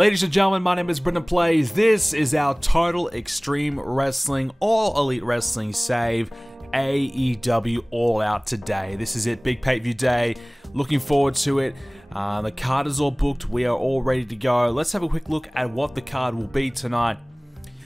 Ladies and gentlemen, my name is Brenden Plays. This is our Total Extreme Wrestling All Elite Wrestling Save AEW All Out today. This is it, big pay-per-view day. Looking forward to it. Uh, the card is all booked. We are all ready to go. Let's have a quick look at what the card will be tonight.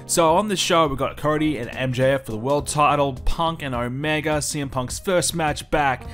So on this show, we've got Cody and MJF for the world title, Punk and Omega, CM Punk's first match back.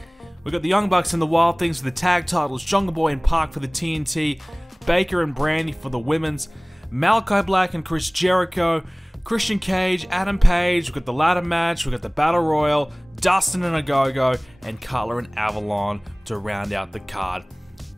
We've got the Young Bucks and the Wild Things for the tag titles, Jungle Boy and PAC for the TNT, Baker and Brandi for the women's, Malakai Black and Chris Jericho, Christian Cage, Adam Page, we've got the ladder match, we've got the Battle Royal, Dustin and Ogogo, and Cutler and Avalon to round out the card.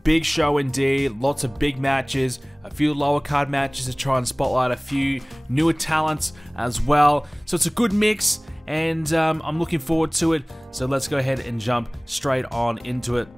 Big show indeed, lots of big matches, a few lower card matches to try and spotlight a few newer talents as well. So it's a good mix, and um, I'm looking forward to it. So let's go ahead and jump straight on into it.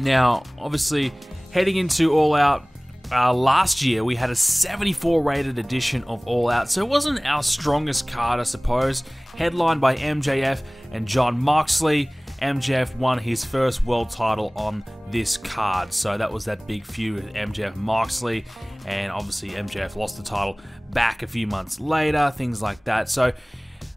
Now, obviously, heading into All Out, uh, last year we had a 74 rated edition of All Out, so it wasn't our strongest card, I suppose. Headlined by MJF and Jon Moxley. MJF won his first world title on this card, so that was that big feud with MJF Moxley, and obviously MJF lost the title back a few months later, things like that. So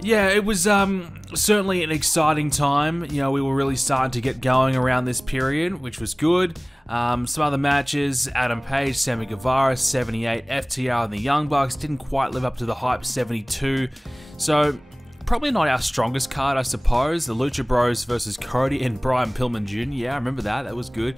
yeah, it was um, certainly an exciting time. You know, we were really starting to get going around this period, which was good. Um, some other matches Adam Page, Sammy Guevara, 78, FTR, and the Young Bucks didn't quite live up to the hype, 72. So, probably not our strongest card, I suppose. The Lucha Bros versus Cody and Brian Pillman Jr. Yeah, I remember that. That was good.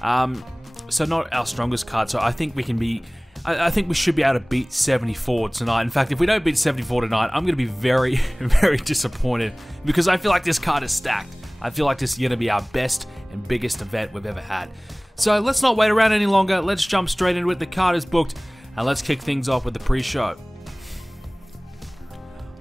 Um, so, not our strongest card. So, I think we can be. I, I think we should be able to beat 74 tonight. In fact, if we don't beat 74 tonight, I'm going to be very, very disappointed because I feel like this card is stacked. I feel like this is going to be our best and biggest event we've ever had. So let's not wait around any longer. Let's jump straight into it. The card is booked, and let's kick things off with the pre-show.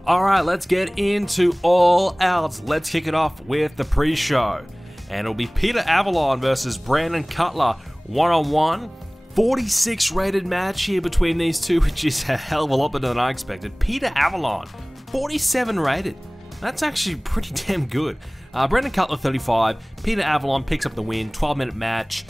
All right, let's get into All outs. Let's kick it off with the pre-show, and it'll be Peter Avalon versus Brandon Cutler, one-on-one. 46 rated match here between these two, which is a hell of a lot better than I expected. Peter Avalon, 47 rated. That's actually pretty damn good. Uh, Brandon Cutler, 35. Peter Avalon picks up the win, 12 minute match.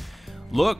Look,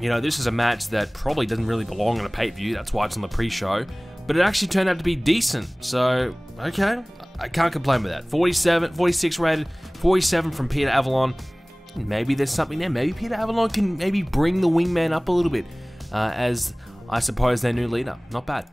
you know, this is a match that probably doesn't really belong on a pay-per-view, that's why it's on the pre-show, but it actually turned out to be decent, so, okay, I can't complain with that. 47, 46 rated, 47 from Peter Avalon, maybe there's something there, maybe Peter Avalon can maybe bring the wingman up a little bit, uh, as, I suppose, their new leader, not bad.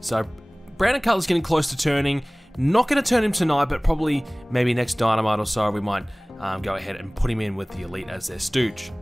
So, Brandon Cutler's getting close to turning, not going to turn him tonight, but probably maybe next Dynamite or so we might um, go ahead and put him in with the Elite as their stooge.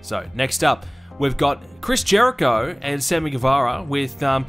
So, next up, we've got Chris Jericho and Sammy Guevara with um,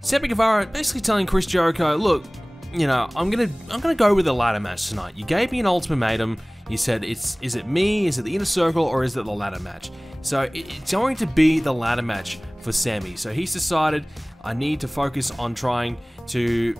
Sammy Guevara basically telling Chris Jericho, look, you know, I'm gonna I'm gonna go with a ladder match tonight. You gave me an ultimatum. You said it's is it me, is it the inner circle, or is it the ladder match? So it's going to be the ladder match for Sammy. So he's decided I need to focus on trying to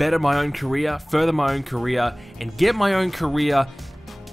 better my own career, further my own career, and get my own career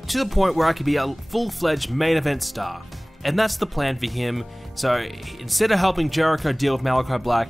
to the point where I could be a full fledged main event star. And that's the plan for him. So instead of helping Jericho deal with Malakai Black,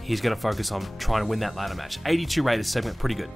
he's going to focus on trying to win that ladder match. 82 rated segment, pretty good.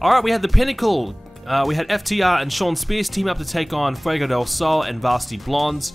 Alright, we had the Pinnacle. Uh, we had FTR and Shawn Spears team up to take on Fuego del Sol and Varsity Blondes.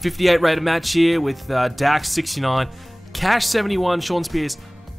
58 rated match here with uh, Dax 69, Cash 71, Shawn Spears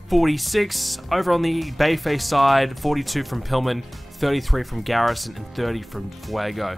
46. Over on the Bayface side, 42 from Pillman, 33 from Garrison, and 30 from Fuego.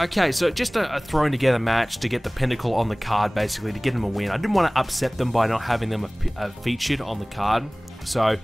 Okay, so just a, a, thrown together match to get the Pinnacle on the card, basically, to get them a win. I didn't want to upset them by not having them a, a featured on the card, so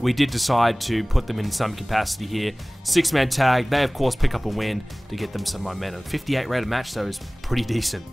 we did decide to put them in some capacity here. Six man tag, they of course pick up a win to get them some momentum. 58 rated match, though, is pretty decent.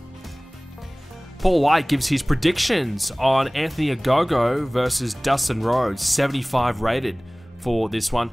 Paul White gives his predictions on Anthony Ogogo versus Dustin Rhodes, 75 rated for this one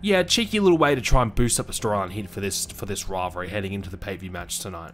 yeah, cheeky little way to try and boost up the storyline here for this for this rivalry heading into the pay-per-view match tonight.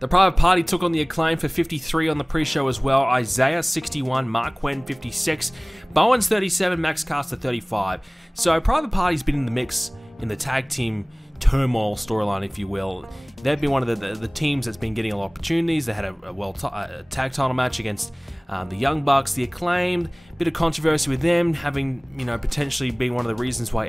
The Private Party took on the Acclaim for 53 on the pre-show as well. Isiah 61, Marq Quen 56, Bowens 37, Max Caster 35. So Private Party's been in the mix in the tag team turmoil storyline, if you will. They've been one of the, the, the, teams that's been getting a lot of opportunities. They had a, a world a tag title match against um, the Young Bucks, the Acclaimed. Bit of controversy with them having, you know, potentially been one of the reasons why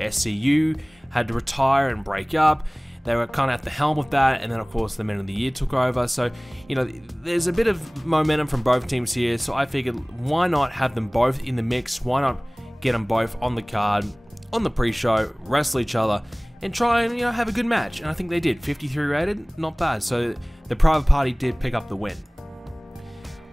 SCU had to retire and break up. They were kind of at the helm of that, and then of course the Men of the Year took over. So you know, there's a bit of momentum from both teams here. So I figured, why not have them both in the mix? Why not get them both on the card, on the pre-show, wrestle each other, and try and you know have a good match? And I think they did. 53 rated, not bad. So the private party did pick up the win.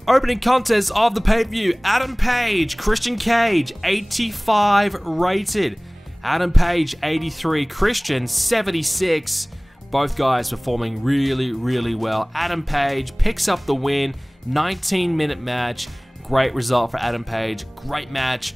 Opening contest of the pay-per-view, Adam Page, Christian Cage, 85 rated. Adam Page, 83, Christian, 76. Both guys performing really, really well. Adam Page picks up the win, 19 minute match. Great result for Adam Page, great match.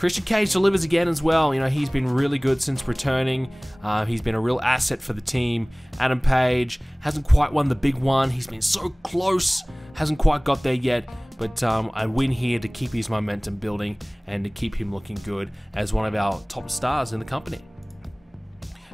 Christian Cage delivers again as well. You know, he's been really good since returning. Uh, he's been a real asset for the team. Adam Page hasn't quite won the big one. He's been so close, hasn't quite got there yet. But um, a win here to keep his momentum building and to keep him looking good as one of our top stars in the company.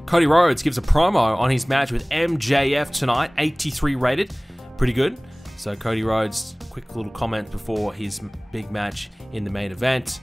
Cody Rhodes gives a promo on his match with MJF tonight, 83 rated. Pretty good. So Cody Rhodes, quick little comment before his big match in the main event.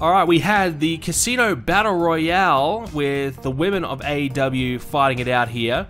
Alright, we had the Casino Battle Royale with the women of AEW fighting it out here.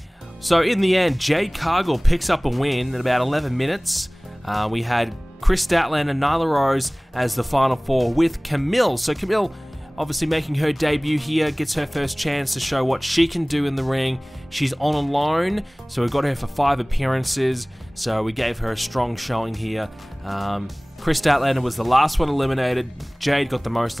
So in the end, Jade Cargill picks up a win in about 11 minutes. Uh, we had Kris Statlander and Nyla Rose as the final four with Kamille. So Kamille, obviously making her debut here, gets her first chance to show what she can do in the ring. She's on alone, so we got her for five appearances. So we gave her a strong showing here. Um, Kris Statlander was the last one eliminated. Jade got the most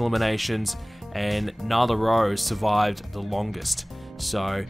eliminations, and Nyla Rose survived the longest. So,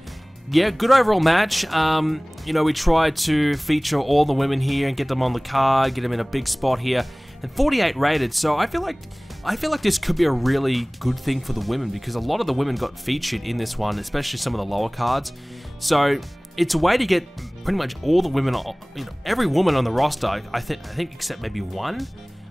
yeah, good overall match. Um, you know, we tried to feature all the women here and get them on the card, get them in a big spot here, and 48 rated. So I feel like I feel like this could be a really good thing for the women because a lot of the women got featured in this one, especially some of the lower cards. So it's a way to get pretty much all the women, you know, every woman on the roster, I think, I think except maybe one,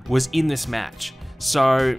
was in this match. So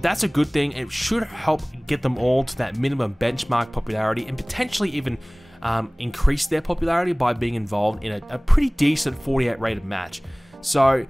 that's a good thing. It should help get them all to that minimum benchmark popularity and potentially even um, increase their popularity by being involved in a, a pretty decent 48 rated match. So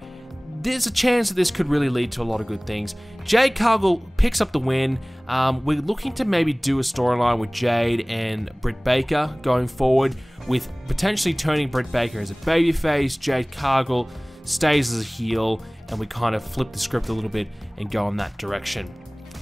there's a chance that this could really lead to a lot of good things. Jade Cargill picks up the win. Um, we're looking to maybe do a storyline with Jade and Britt Baker going forward, with potentially turning Britt Baker as a babyface. Jade Cargill stays as a heel, and we kind of flip the script a little bit and go in that direction.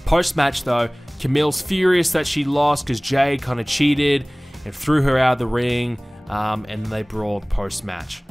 Post match, though, Kamille's furious that she lost because Jade kind of cheated and threw her out of the ring, um, and they brawled post match.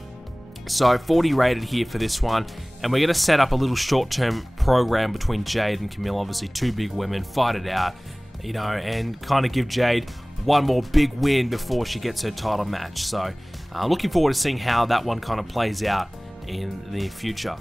So 40 rated here for this one. And we're going to set up a little short-term program between Jade and Kamille, Obviously, two big women, fight it out, you know, and kind of give Jade one more big win before she gets her title match. So, uh, looking forward to seeing how that one kind of plays out in the future.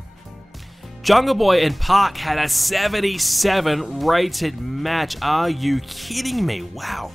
Jungle Boy and PAC had a 77 rated match. Are you kidding me? Wow.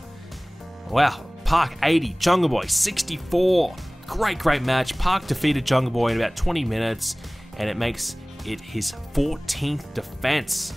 Wow. PAC 80, Jungle Boy 64. Great, great match. PAC defeated Jungle Boy in about 20 minutes, and it makes it his 14th defense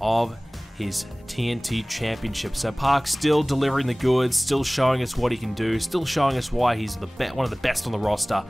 of his TNT Championship. So PAC still delivering the goods, still showing us what he can do, still showing us why he's the one of the best on the roster,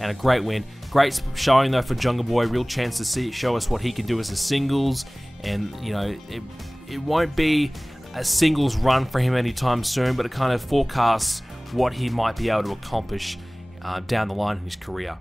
and a great win. Great showing though for Jungle Boy, real chance to see show us what he can do as a singles, and you know it, it won't be a singles run for him anytime soon, but it kind of forecasts what he might be able to accomplish uh, down the line in his career.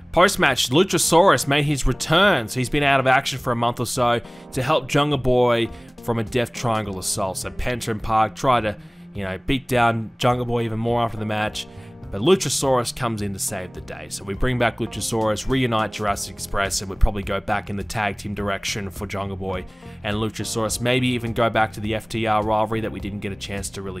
Post match, Luchasaurus made his return, so he's been out of action for a month or so to help Jungle Boy from a Death Triangle assault. So Penta PAC try to, you know, beat down Jungle Boy even more after the match, but Luchasaurus comes in to save the day. So we bring back Luchasaurus, reunite Jurassic Express, and we probably go back in the tag team direction for Jungle Boy and Luchasaurus. Maybe even go back to the FTR rivalry that we didn't get a chance to really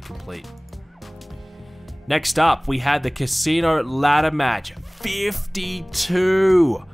complete. Next up, we had the Casino Ladder Match. 52!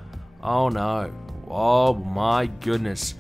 Oh no. Oh my goodness.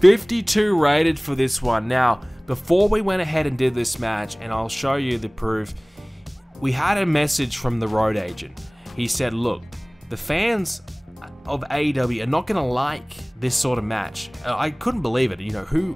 52 rated for this one. Now, before we went ahead and did this match, and I'll show you the proof, we had a message from the road agent. He said, look, the fans of AEW are not going to like this sort of match. Uh, I couldn't believe it. You know, who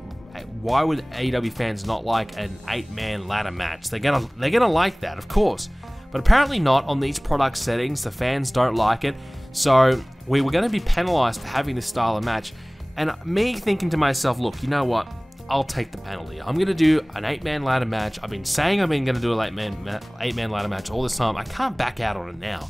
why would AEW fans not like an eight-man ladder match? They're gonna they're gonna like that, of course. But apparently not on these product settings. The fans don't like it. So we were going to be penalized for having this style of match. And me thinking to myself, look, you know what? I'll take the penalty. I'm gonna do an eight-man ladder match. I've been saying I've been gonna do an eight-man eight-man ladder match all this time. I can't back out on it now.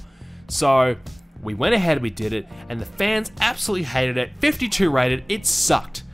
So we went ahead, we did it, and the fans absolutely hated it. 52 rated, it sucked.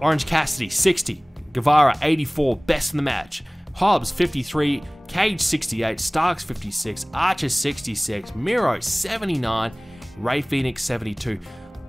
Orange Cassidy 60, Guevara 84, best in the match. Hobbs 53, Cage 68, Starks 56, Archer 66, Miro 79, Rey Fenix 72.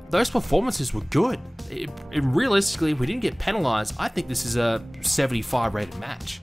Those performances were good. It, it, realistically, if we didn't get penalized, I think this is a 75 rated match.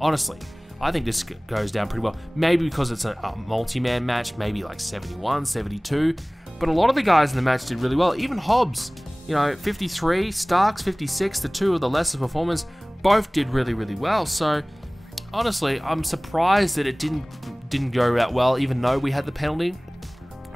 Honestly, I think this goes down pretty well. Maybe because it's a, a multi-man match, maybe like 71, 72. But a lot of the guys in the match did really well. Even Hobbs, you know, 53, Starks 56, the two of the lesser performers, both did really, really well. So honestly, I'm surprised that it didn't didn't go that well, even though we had the penalty.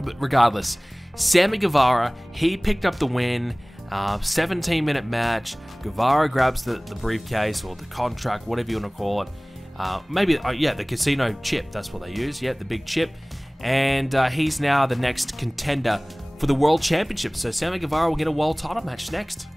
But regardless, Sammy Guevara, he picked up the win. Uh, 17 minute match. Guevara grabs the, the briefcase or the contract, whatever you want to call it. Uh, maybe, uh, yeah, the casino chip. That's what they use. Yeah, the big chip. And uh, he's now the next contender for the World Championship. So Sammy Guevara will get a world title match next.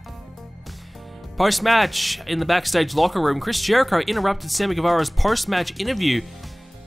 Post match in the backstage locker room, Chris Jericho interrupted Sammy Guevara's post match interview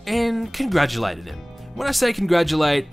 and congratulated him. When I say congratulate,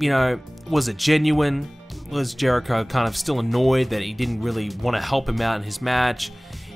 you know, was it genuine? Was Jericho kind of still annoyed that he didn't really want to help him out in his match?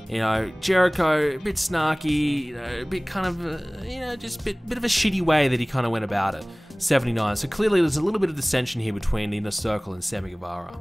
You know, Jericho, a bit snarky, you know, a bit kind of, uh, you know, just a bit, bit of a shitty way that he kind of went about it. 79. So clearly there's a little bit of dissension here between the Inner Circle and Sammy Guevara.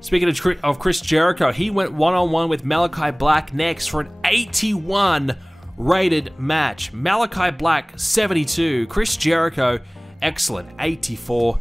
Speaking of Chris Jericho, he went one on one with Malakai Black next for an 81 rated match. Malakai Black 72, Chris Jericho excellent 84.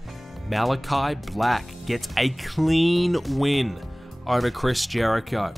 Malakai Black gets a clean win over Chris Jericho.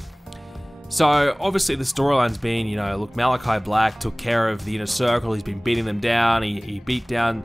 So obviously the storyline's been, you know, look, Malakai Black took care of the inner circle. He's been beating them down. He, he beat down,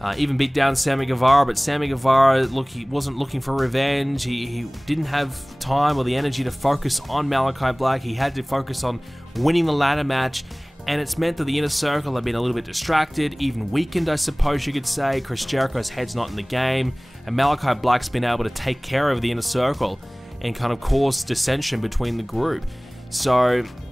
uh, even beat down Sammy Guevara. But Sammy Guevara, look, he wasn't looking for revenge. He, he didn't have time or the energy to focus on Malakai Black. He had to focus on winning the ladder match. And it's meant that the inner circle have been a little bit distracted, even weakened, I suppose you could say. Chris Jericho's head's not in the game, and Malakai Black's been able to take care of the inner circle and kind of cause dissension between the group. So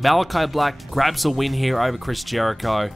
Malakai Black grabs a win here over Chris Jericho.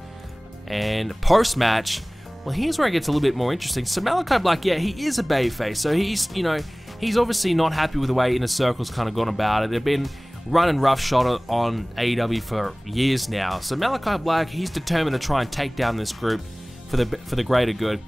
And post match, well, here's where it gets a little bit more interesting. So Malakai Black, yeah, he is a babyface. So he's, you know, he's obviously not happy with the way Inner Circle's kind of gone about it. They've been running roughshod on AEW for years now. So Malakai Black, he's determined to try and take down this group for the for the greater good.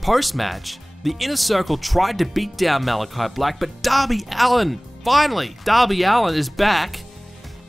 Post match, the Inner Circle tried to beat down Malakai Black, but Darby Allin, finally, Darby Allin is back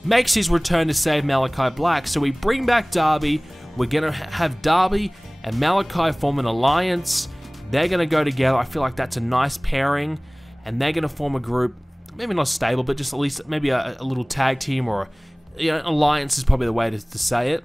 makes his return to save Malakai Black. So we bring back Darby. We're going to have Darby and Malakai form an alliance. They're going to go together. I feel like that's a nice pairing. And they're going to form a group, maybe not stable, but just at least maybe a, a little tag team or a, you know, alliance is probably the way to, to say it.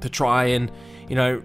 To try and, you know,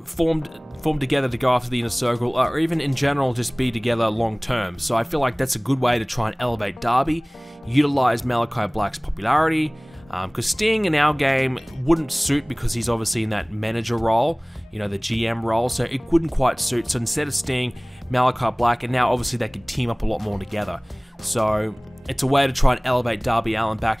formed form together to go after the inner circle, or even in general just be together long term. So I feel like that's a good way to try and elevate Darby utilize Malakai Black's popularity. Because um, Sting in our game wouldn't suit because he's obviously in that manager role, you know, the GM role, so it wouldn't quite suit. So instead of Sting, Malakai Black, and now obviously they could team up a lot more together. So it's a way to try and elevate Darby Allin back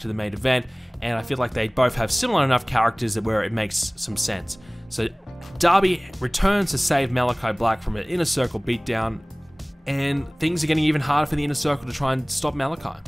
to the main event, and I feel like they both have similar enough characters that where it makes some sense. So Darby returns to save Malakai Black from an inner circle beatdown, and things are getting even harder for the inner circle to try and stop Malakai.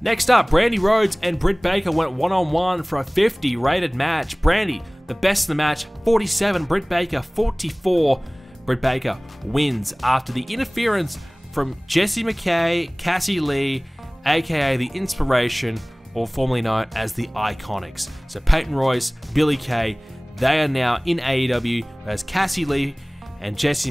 Next up, Brandi Rhodes and Britt Baker went one on one for a 50 rated match. Brandi, the best in the match, 47. Britt Baker, 44. Britt Baker wins after the interference from Jessie McKay, Cassie Lee, aka The Inspiration, or formerly known as the Iconics. So Peyton Royce, Billie Kay, they are now in AEW as Cassie Lee and Jessie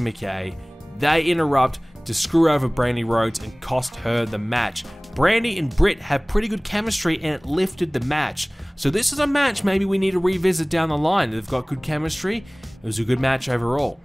McKay. They interrupt to screw over Brandi Rhodes and cost her the match. Brandi and Britt have pretty good chemistry and it lifted the match. So this is a match maybe we need to revisit down the line. They've got good chemistry. It was a good match overall.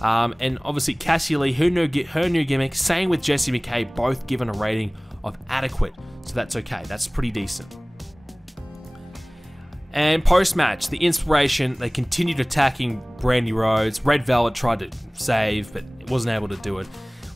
Um, and obviously Cassie Lee, her new, her new gimmick, same with Jessie McKay, both given a rating of adequate. So that's okay. That's pretty decent. And post match, the inspiration, they continued attacking Brandi Rhodes. Red Velvet tried to save, but wasn't able to do it.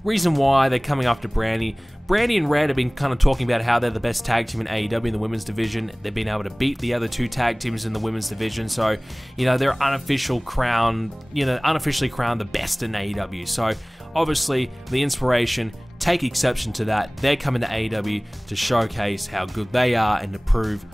Reason why they're coming after Brandi. Brandi and Red have been kind of talking about how they're the best tag team in AEW in the women's division. They've been able to beat the other two tag teams in the women's division. So, you know, they're unofficial crown, you know, unofficially crowned the best in AEW. So, obviously, the inspiration, take exception to that. They're coming to AEW to showcase how good they are and to prove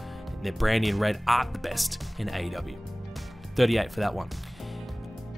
that Brandi and Red aren't the best in AEW. 38 for that one.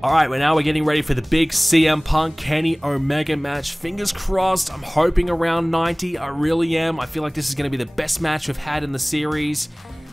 All right, well now we're getting ready for the big CM Punk Kenny Omega match. Fingers crossed. I'm hoping around 90. I really am. I feel like this is going to be the best match we've had in the series.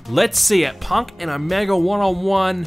Let's see it. Punk and Omega one on one.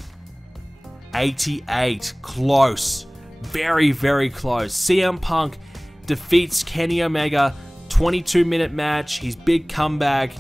88. Close. Very, very close. CM Punk defeats Kenny Omega. 22 minute match. His big comeback.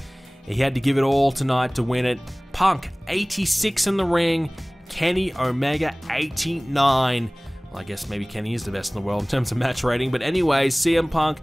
He had to give it all tonight to win it. Punk 86 in the ring. Kenny Omega 89. Well, I guess maybe Kenny is the best in the world in terms of match rating. But anyway, CM Punk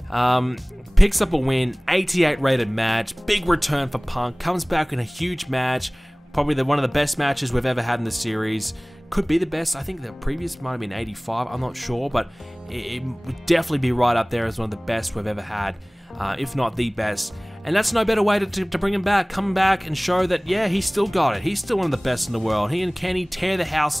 um, picks up a win, 88 rated match, big return for Punk, comes back in a huge match, probably the, one of the best matches we've ever had in the series. Could be the best. I think the previous might have been 85. I'm not sure, but it, it would definitely be right up there as one of the best we've ever had, uh, if not the best. And that's no better way to, to, to, bring him back, come back and show that, yeah, he's still got it. He's still one of the best in the world. He and Kenny tear the house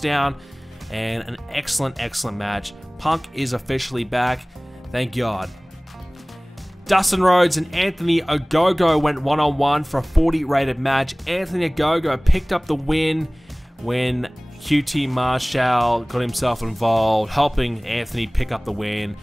down, and an excellent, excellent match. Punk is officially back. Thank God. Dustin Rhodes and Anthony Ogogo went one on one for a 40 rated match. Anthony Ogogo picked up the win when QT Marshall got himself involved, helping Anthony pick up the win.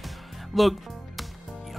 Look,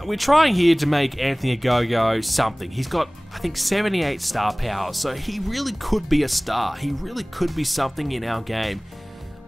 we're trying here to make Anthony Ogogo something. He's got, I think, 78 star power, so he really could be a star. He really could be something in our game.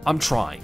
I'm trying.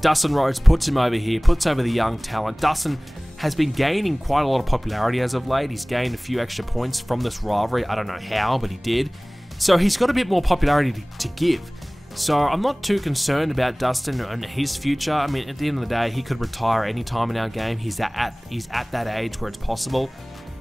Dustin Rhodes puts him over here, puts over the young talent. Dustin has been gaining quite a lot of popularity as of late. He's gained a few extra points from this rivalry. I don't know how, but he did. So he's got a bit more popularity to, to give. So I'm not too concerned about Dustin and his future. I mean, at the end of the day, he could retire any time in our game. He's at he's at that age where it's possible.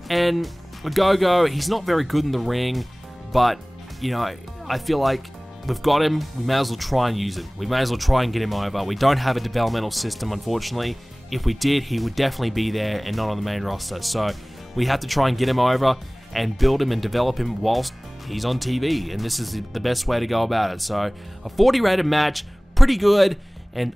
And Go he's not very good in the ring, but you know, I feel like we've got him. We may as well try and use him. We may as well try and get him over. We don't have a developmental system, unfortunately. If we did, he would definitely be there and not on the main roster. So we have to try and get him over and build him and develop him whilst he's on TV, and this is the best way to go about it. So, a 40 rated match, pretty good, and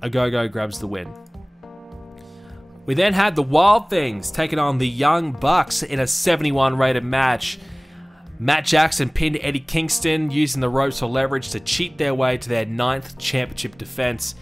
Ogogo grabs the win. We then had the Wild Things taking on the Young Bucks in a 71 rated match. Matt Jackson pinned Eddie Kingston using the ropes for leverage to cheat their way to their ninth championship defense.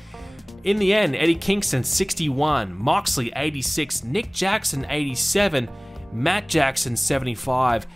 In the end, Eddie Kingston 61, Moxley 86, Nick Jackson 87, Matt Jackson 75.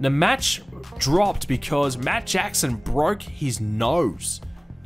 The match dropped because Matt Jackson broke his nose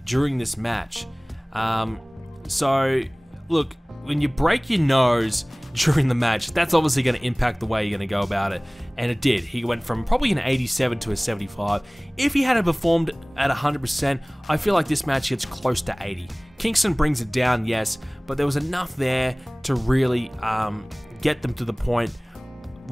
during this match. Um, so, look, when you break your nose during the match, that's obviously going to impact the way you're going to go about it. And it did. He went from probably an 87 to a 75. If he had performed at 100%, I feel like this match gets close to 80. Kingston brings it down, yes, but there was enough there to really um, get them to the point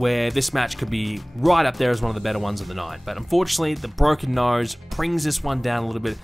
where this match could be right up there as one of the better ones of the night. But unfortunately, the broken nose brings this one down a little bit.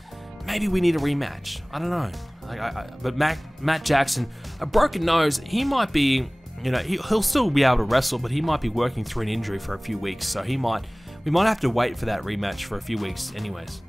Maybe we need a rematch. I don't know. I, I, but Matt, Matt Jackson, a broken nose, he might be, you know, he, will still be able to wrestle, but he might be working through an injury for a few weeks. So he might, we might have to wait for that rematch for a few weeks, anyways.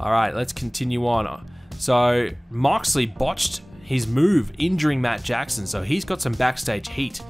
All right, let's continue on. So Moxley botched his move, injuring Matt Jackson. So he's got some backstage heat.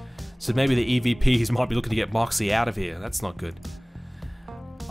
So maybe the EVPs might be looking to get Moxley out of here. That's not good.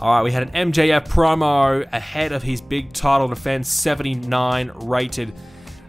Alright, we had an MJF promo ahead of his big title defense, 79 rated.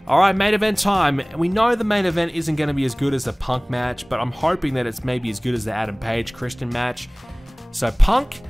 Alright, main event time. We know the main event isn't going to be as good as the Punk match, but I'm hoping that it's maybe as good as the Adam Page Christian match. So Punk,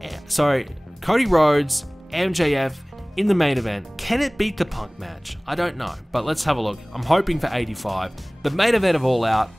eh, sorry, Cody Rhodes, MJF in the main event. Can it beat the Punk match? I don't know, but let's have a look. I'm hoping for 85. The main event of All Out,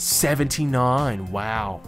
79. Wow.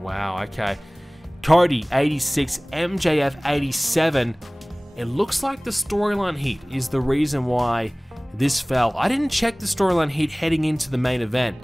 Wow, okay. Cody, 86. MJF, 87. It looks like the storyline heat is the reason why this fell. I didn't check the storyline heat heading into the main event.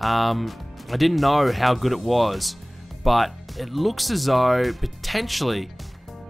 Um, I didn't know how good it was, but it looks as though potentially,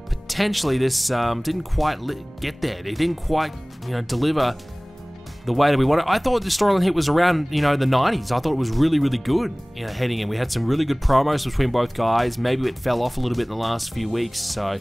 potentially this um, didn't quite get there. They didn't quite, you know, deliver the way that we wanted. I thought the storyline hit was around, you know, the 90s. I thought it was really, really good, you know, heading in. We had some really good promos between both guys. Maybe it fell off a little bit in the last few weeks. So,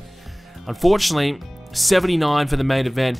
unfortunately, 79 for the main event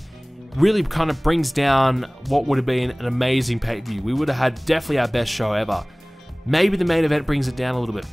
really kind of brings down what would have been an amazing pay-per-view. We would have had definitely our best show ever. Maybe the main event brings it down a little bit.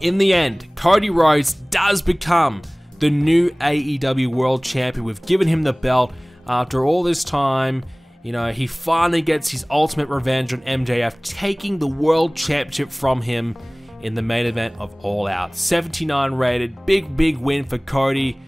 In the end, Cody Rhodes does become the new AEW World Champion. We've given him the belt after all this time. You know, he finally gets his ultimate revenge on MJF, taking the World Championship from him in the main event of All Out. 79 rated, big, big win for Cody.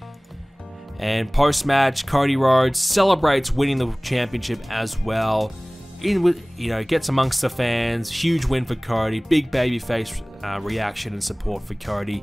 And post match, Cody Rhodes celebrates winning the championship as well. In with you know, gets amongst the fans. Huge win for Cody. Big babyface uh, reaction and support for Cody.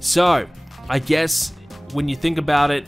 So, I guess when you think about it,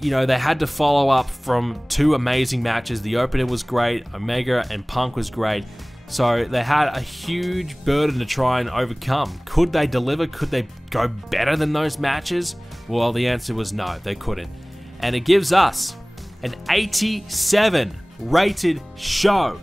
you know, they had to follow up from two amazing matches. The opener was great, Omega and Punk was great. So they had a huge burden to try and overcome. Could they deliver? Could they go better than those matches? Well, the answer was no, they couldn't. And it gives us an 87 rated show.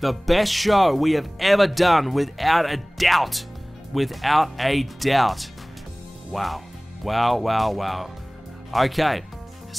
The best show we have ever done without a doubt. Without a doubt. Wow. Wow, wow, wow. Okay,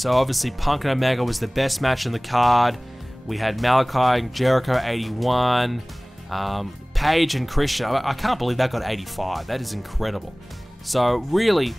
so obviously Punk and Omega was the best match in the card. We had Malakai and Jericho 81. Um, and Christian, I, I can't believe that got 85. That is incredible. So really,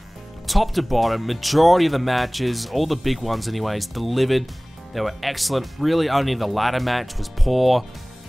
top to bottom, majority of the matches, all the big ones anyways, delivered. They were excellent. Really, only the ladder match was poor.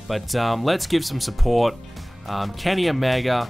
But um, let's give some support. Um, Kenny Omega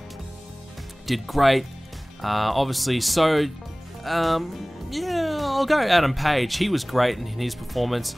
did great. Uh, obviously, so um, yeah, I'll go Adam Page. He was great in his performance.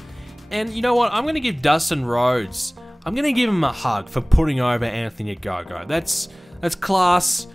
And you know what? I'm going to give Dustin Rhodes. I'm going to give him a hug for putting over Anthony Ogogo. That's that's class.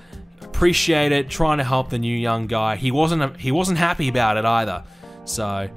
Appreciate it. Trying to help the new young guy. He wasn't he wasn't happy about it either. So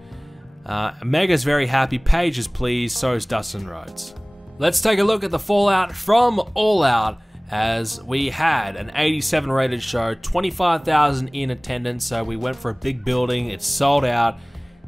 uh, Mega's very happy. Page is pleased. So is Dustin Rhodes. Let's take a look at the fallout from All Out as we had an 87 rated show, 25,000 in attendance, so we went for a big building, it sold out,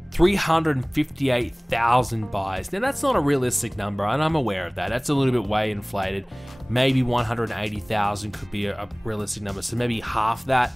358,000 buys. Now that's not a realistic number, and I'm aware of that. That's a little bit way inflated. Maybe 180,000 could be a, a, realistic number, so maybe half that.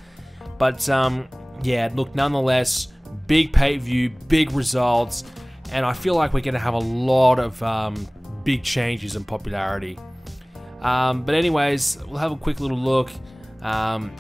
But um, yeah, look, nonetheless, big pay-view, big results, and I feel like we're going to have a lot of um, big changes in popularity um, but anyways, we'll have a quick little look. Um,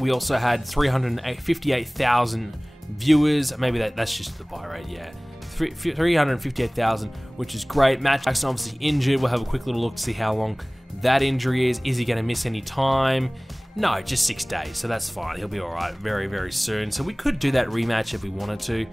we also had 358,000 viewers. Maybe that, that's just the buy rate, yeah. 358,000, which is great. Matt Jackson obviously injured. We'll have a quick little look to see how long that injury is. Is he going to miss any time? No, just six days, so that's fine. He'll be all right very, very soon. So we could do that rematch if we wanted to.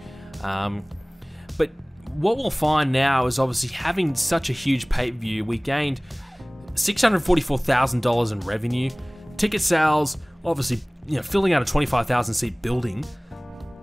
Um, but what we'll find now is obviously having such a huge pay-per-view, we gained $644,000 in revenue. Ticket sales, obviously, you know, filling out a 25,000 seat building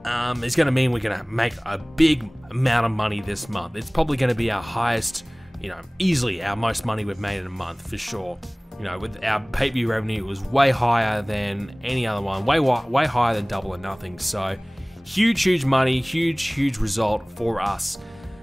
um, is going to mean we're going to make a big amount of money this month. It's probably going to be our highest, you know, easily our most money we've made in a month for sure. You know, with our pay-per-view revenue, it was way higher than any other one, way way higher than Double or Nothing. So, huge, huge money, huge, huge result for us.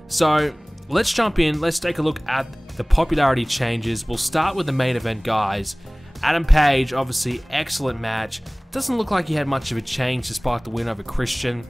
So, let's jump in. Let's take a look at the popularity changes. We'll start with the main event guys. Adam Page, obviously, excellent match. Doesn't look like he had much of a change despite the win over Christian.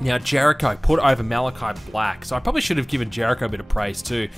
Now, Jericho put over Malakai Black, so I probably should have given Jericho a bit of praise too.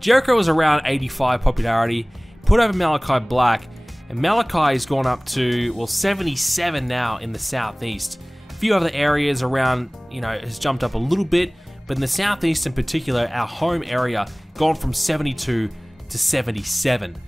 Jericho was around 85 popularity, put over Malakai Black, and Malakai has gone up to, well, 77 now in the Southeast. A few other areas around, you know, has jumped up a little bit, but in the Southeast in particular, our home area, gone from 72 to 77.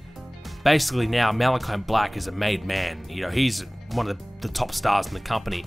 Basically now, Malakai Black is a made man. You know, he's one of the, the top stars in the company.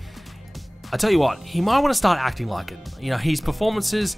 I tell you what, he might want to start acting like it. You know, his performances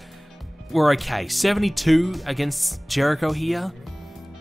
were okay. 72 against Jericho here,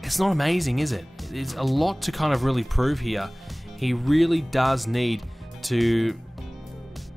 it's not amazing, is it? It's a lot to kind of really prove here. He really does need to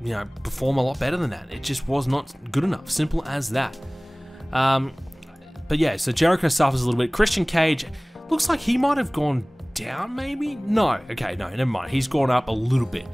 you know, perform a lot better than that. It just was not good enough. Simple as that. Um, but yeah, so Jericho suffers a little bit. Christian Cage looks like he might have gone down, maybe? No. Okay, no, never mind. He's gone up a little bit.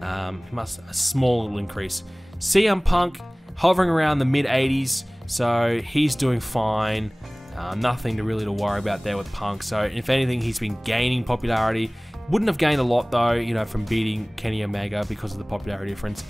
Um, must a small little increase. CM Punk hovering around the mid 80s. So he's doing fine. Uh, nothing to really to worry about there with Punk. So if anything, he's been gaining popularity. Wouldn't have gained a lot though, you know, from beating Kenny Omega because of the popularity difference.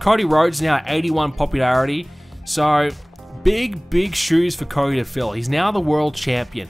Cody Rhodes now 81 popularity. So big, big shoes for Cody to fill. He's now the world champion.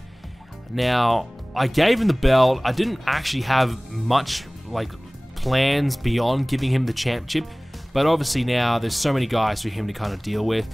Now, I gave him the belt. I didn't actually have much like plans beyond giving him the championship, but obviously now there's so many guys for him to kind of deal with.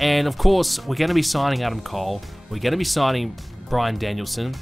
And of course, we're going to be signing Adam Cole. We're going to be signing Bryan Danielson.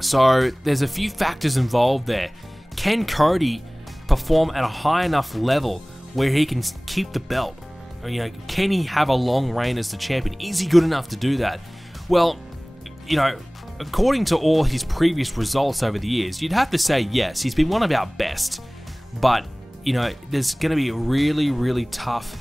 So there's a few factors involved there. Can Cody perform at a high enough level where he can keep the belt? You know, can he have a long reign as the champion? Is he good enough to do that? Well, you know, according to all his previous results over the years, you'd have to say yes, he's been one of our best. But, you know, there's going to be really, really tough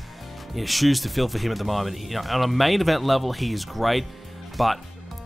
you know, shoes to fill for him at the moment. You know, on a main event level, he is great, but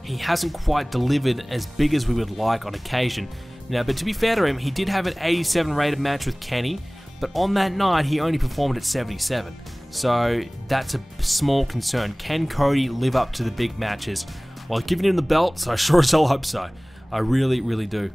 he hasn't quite delivered as big as we would like on occasion. Now, but to be fair to him, he did have an 87 rated match with Kenny, but on that night, he only performed at 77. So that's a small concern. Can Cody live up to the big matches? Well, giving him the belt, so I sure as hell hope so. I really, really do.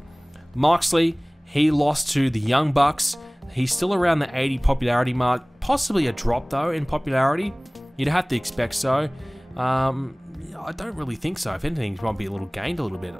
Moxley, he lost to the Young Bucks. He's still around the 80 popularity mark, possibly a drop though in popularity. You'd have to expect so. Um, I don't really think so. If anything, he might be a little gained a little bit.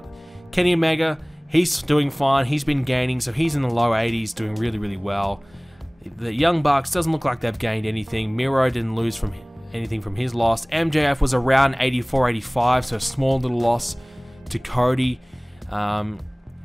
Kenny Omega, he's doing fine. He's been gaining, so he's in the low 80s, doing really, really well. The Young Bucks doesn't look like they've gained anything. Miro didn't lose from anything from his loss. MJF was around 84, 85, so a small little loss to Cody. Um,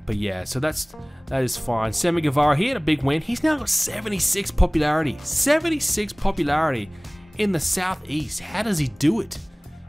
but yeah, so that's that is fine. Sammy Guevara, he had a big win. He's now got 76 popularity. 76 popularity in the Southeast. How does he do it?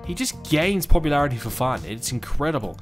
He just gains popularity for fun. It's incredible.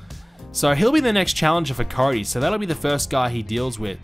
So he'll be the next challenger for Cody. So that'll be the first guy he deals with.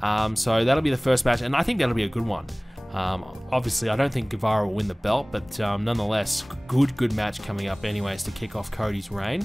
Um, so that'll be the first match, and I think that'll be a good one. Um, obviously, I don't think Guevara will win the belt, but um, nonetheless, good, good match coming up, anyways, to kick off Cody's reign.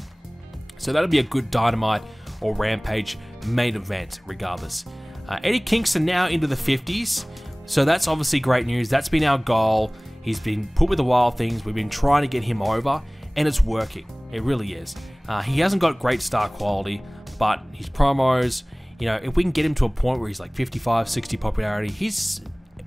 So that'll be a good Dynamite or Rampage main event, regardless. Uh, Eddie Kingston now into the 50s, so that's obviously great news. That's been our goal. He's been put with the Wild Things. We've been trying to get him over, and it's working. It really is. Uh, he hasn't got great star quality, but his promos, you know, if we can get him to a point where he's like 55, 60 popularity, his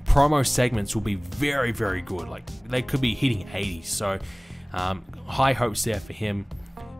promo segments will be very, very good. Like they could be hitting 80. So um, high hopes there for him.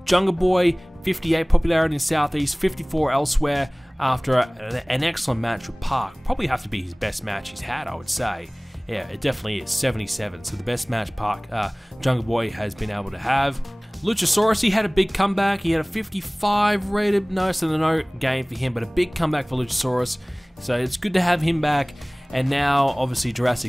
Jungle Boy, 58 popularity in Southeast, 54 elsewhere after a, an excellent match with PAC. Probably have to be his best match he's had, I would say. Yeah, it definitely is 77. So the best match PAC uh, Jungle Boy has been able to have. Luchasaurus, he had a big comeback. He had a 55 rated, no, so no game for him, but a big comeback for Luchasaurus. So it's good to have him back. And now, obviously, Jurassic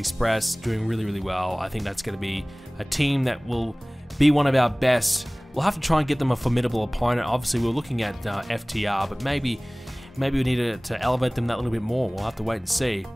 Express doing really, really well. I think that's going to be a team that will be one of our best. We'll have to try and get them a formidable opponent. Obviously, we're looking at uh, FTR, but maybe maybe we need to, to, elevate them that little bit more. We'll have to wait and see.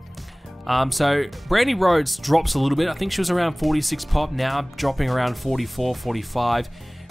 Um, so Brandi Rhodes drops a little bit. I think she was around 46 pop, now dropping around 44, 45.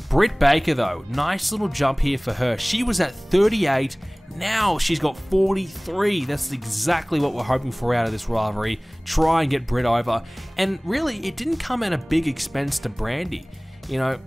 Britt Baker, though, nice little jump here for her. She was at 38 now she's got 43. That's exactly what we're hoping for out of this rivalry. Try and get Britt over. And really, it didn't come at a big expense to Brandi. You know,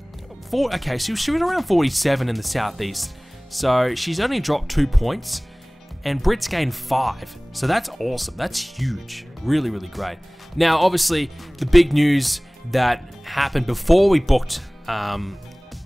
four, okay, so she was around 47 in the Southeast. So she's only dropped two points. And Britt's gained five. So that's awesome. That's huge. Really, really great. Now, obviously, the big news that happened before we booked, um,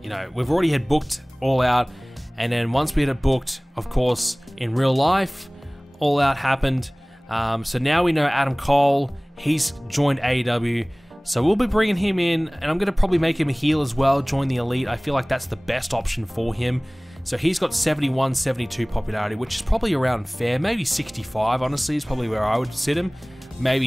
you know, we've already had booked all out and then once we had it booked, of course, in real life, All Out happened. Um, so now we know Adam Cole, he's joined AEW. So we'll be bringing him in, and I'm going to probably make him a heel as well, join the Elite. I feel like that's the best option for him. So he's got 71, 72 popularity, which is probably around fair. Maybe 65, honestly, is probably where I would sit him. Maybe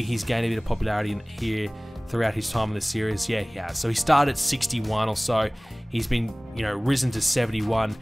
he's gained a bit of popularity in here throughout his time in the series. Yeah, he has. So he started at 61 or so. He's been, you know, risen to 71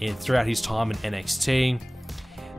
in, throughout his time in NXT.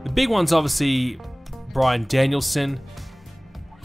The big one's obviously Bryan Danielson.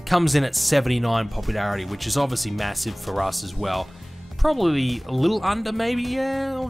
Comes in at 79 popularity, which is obviously massive for us as well. Probably a little under, maybe, yeah,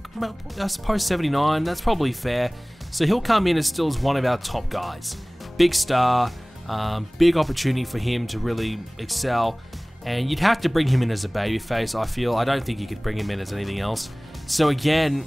I suppose 79, that's probably fair. So he'll come in as still as one of our top guys. Big star, um, big opportunity for him to really excel. and you'd have to bring him in as a babyface. I feel I don't think you could bring him in as anything else. So again,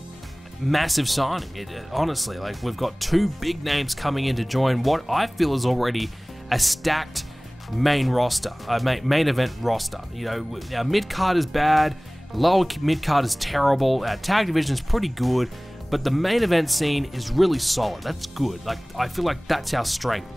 massive signing. It, it, honestly, like we've got two big names coming in to join what I feel is already a stacked main roster, a main, main event roster. You know, our mid card is bad, lower mid card is terrible, our tag division is pretty good, but the main event scene is really solid. That's good. Like I feel like that's our strength.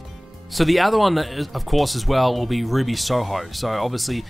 So the other one, of course, as well, will be Ruby Soho. So obviously,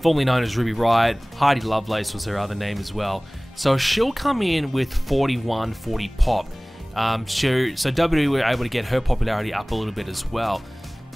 formerly known as Ruby Riot, Heidi Lovelace was her other name as well. So she'll come in with 41, 40 pop. Um, she, so WWE were able to get her popularity up a little bit as well.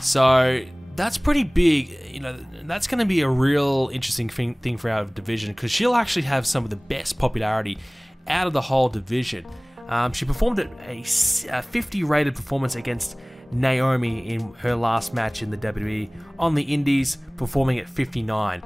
So that's pretty big. You know, that's going to be a real interesting thing, thing for our division because she'll actually have some of the best popularity out of the whole division. Um, she performed a, a 50 rated performance against Naomi in her last match in the WWE on the Indies, performing at 59.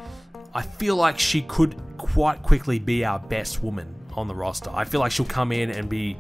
I feel like she could quite quickly be our best woman on the roster. I feel like she'll come in and be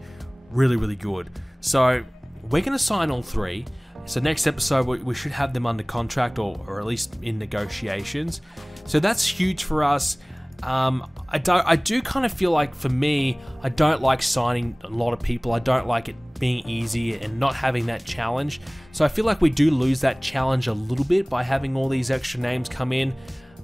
really, really good. So we're going to sign all three. So next episode, we should have them under contract or, or at least in negotiations. So that's huge for us. Um, I don't. I do kind of feel like for me, I don't like signing a lot of people. I don't like it being easy and not having that challenge. So I feel like we do lose that challenge a little bit by having all these extra names come in.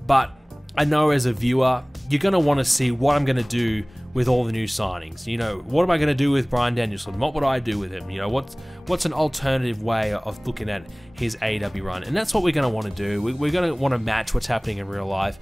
But I know as a viewer, you're going to want to see what I'm going to do with all the new signings. You know, what am I going to do with Bryan Danielson? What would I do with him? You know, what's what's an alternative way of looking at his AEW run? And that's what we're going to want to do. We, are going to want to match what's happening in real life.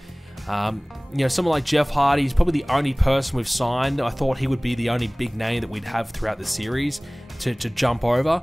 Um, you know, someone like Jeff Hardy is probably the only person we've signed. I thought he would be the only big name that we'd have throughout the series to, to jump over,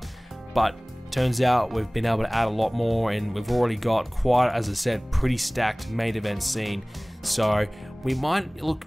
but turns out we've been able to add a lot more and we've already got quite, as I said, pretty stacked main event scene. So we might look.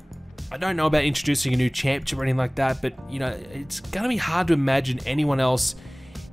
I don't know about introducing a new championship or anything like that, but you know, it's gonna be hard to imagine anyone else,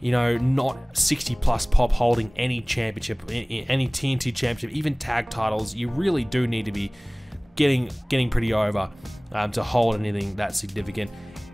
you know, not 60 plus pop holding any championship, any TNT championship, even tag titles. You really do need to be getting getting pretty over um, to hold anything that significant.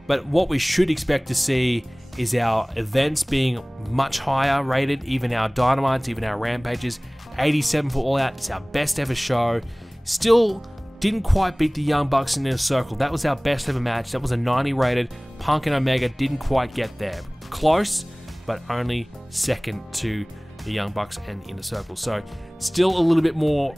But what we should expect to see is our events being much higher rated, even our dynamites, even our rampages. 87 for All Out, it's our best ever show. Still didn't quite beat the Young Bucks in Inner Circle. That was our best ever match. That was a 90 rated. Punk and Omega didn't quite get there. Close, but only second to the Young Bucks and Inner Circle. So still a little bit more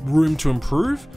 room to improve.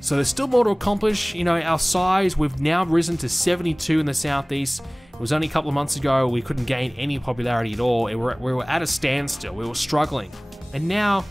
So there's still more to accomplish. You know, our size, we've now risen to 72 in the Southeast. It was only a couple of months ago we couldn't gain any popularity at all. We were, we were at a standstill. We were struggling. And now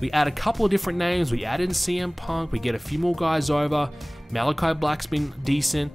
we add a couple of different names. We add in CM Punk. We get a few more guys over. Malakai Black's been decent.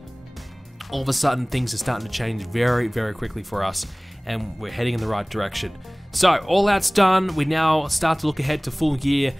All of a sudden, things are starting to change very, very quickly for us. And we're heading in the right direction. So, all that's done. We now start to look ahead to full gear.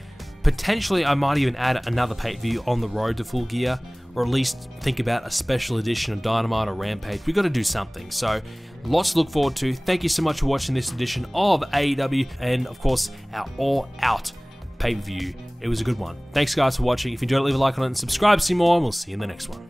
Potentially, I might even add another pay view on the road to full gear or at least think about a special edition of Dynamite or Rampage. We've got to do something. So, lots to look forward to. Thank you so much for watching this edition of AEW and, of course, our All Out pay per view. It was a good one. Thanks, guys, for watching. If you enjoyed it, leave a like on it and subscribe to see more, and we'll see you in the next one.